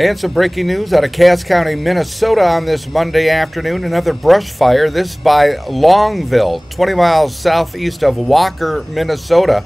And some breaking news out of Cass County, Minnesota on this Monday afternoon. Another brush fire, this by Longville, 20 miles southeast of Walker, Minnesota.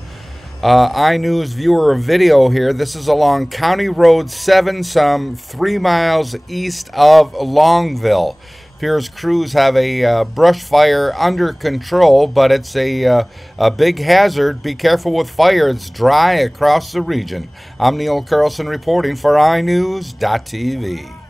Uh, iNewZ viewer video here. This is along County Road 7, some three miles east of Longville. Appears crews have a uh, brush fire under control, but it's a, uh, a big hazard. Be careful with fire. It's dry across the region. I'm Neil Carlson reporting for iNewZ.tv.